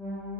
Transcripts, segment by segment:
I'm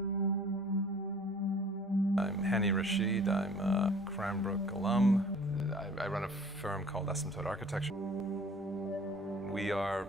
Hani Rashid. I'm a Cranbrook alum. I, I run a firm called Asymptote Architecture. We are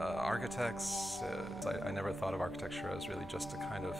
uh, architects. Uh, I, I, never thought of architecture as really just a kind of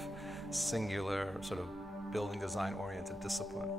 singular, sort of building design oriented discipline.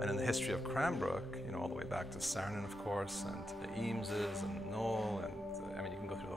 And in the history of Cranbrook, you know, all the way back to Saarinen, of course, and the Eameses and Knoll, and I mean, you can go through the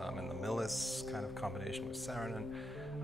um, and the Milles kind of combination with Saarinen.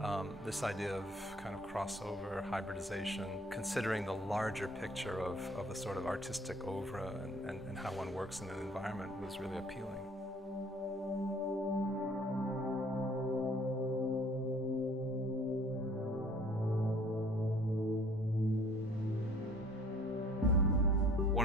Um, this idea of kind of crossover, hybridization, considering the larger picture of, of the sort of artistic oeuvre and, and, and how one works in an environment was really appealing.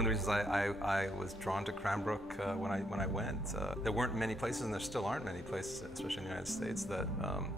One of the reasons I, I, I was drawn to Cranbrook uh, when, I, when I went, uh, there weren't many places, and there still aren't many places, especially in the United States, that um,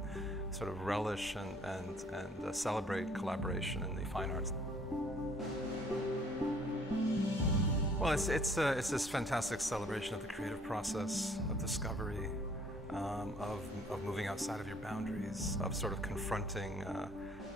sort of relish and, and, and uh, celebrate collaboration in the fine arts. Well, it's, it's, uh, it's this fantastic celebration of the creative process, of discovery, um, of, of moving outside of your boundaries, of sort of confronting uh,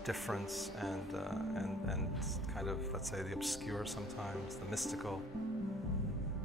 difference and, uh, and, and kind of, let's say, the obscure sometimes, the mystical.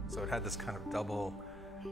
So it had this kind of double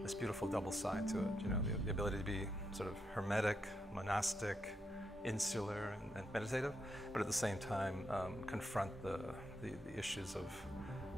this beautiful double side to it, you know, the, the ability to be sort of hermetic, monastic, insular, and, and meditative, but at the same time um, confront the, the, the issues of,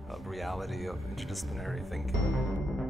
of reality, of interdisciplinary thinking.